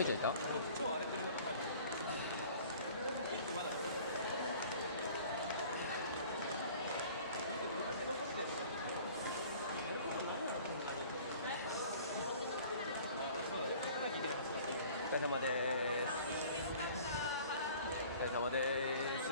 めちゃいた？お疲れ様です。お疲れ様です。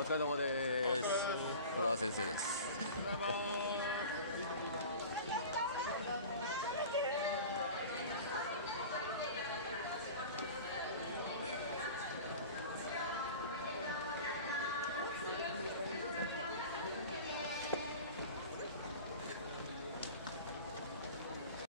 お疲れ様ですす。